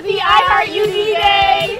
Happy I Heart UD Day!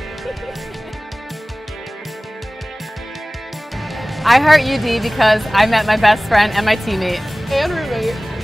I Heart UD because I met my best friend and my teammate. And roommate.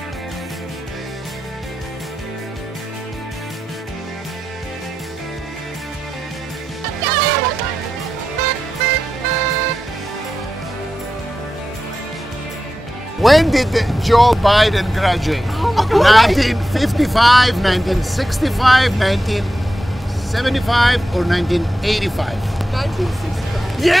When did Joe Biden graduate? 1955, 1965, 1975, or 1985? 1965. Yeah!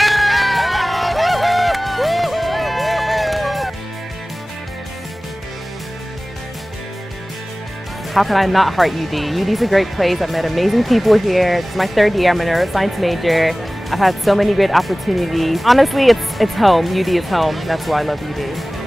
How can I not heart UD? UD is a great place. I've met amazing people here. It's my third year. I'm a neuroscience major. I've had so many great opportunities. Honestly, it's, it's home. UD is home. That's why I love UD.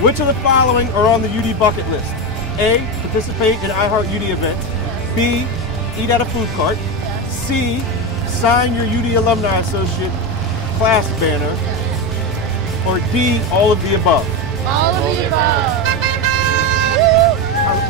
Which of the following are on the UD bucket list? A. Participate in iHeart UD events. B. Eat at a food cart. C. Sign your UD Alumni Associate class banner. Or D. All of the above. All of the above.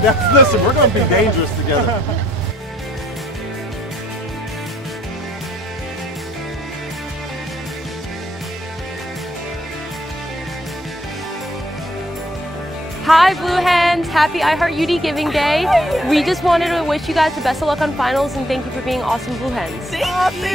Now, listen, we're going to be dangerous together. Hi, Blue Hens. Happy iHeart UD Giving Day. We just wanted to wish you guys the best of luck on finals and thank you for being awesome Blue Hens.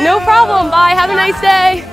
No problem. Bye. Have a nice day.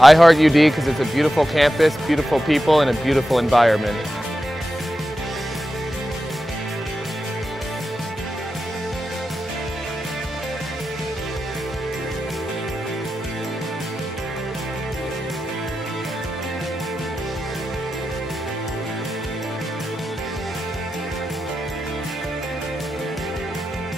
I Heart UD because it's a beautiful campus, beautiful people, and a beautiful environment.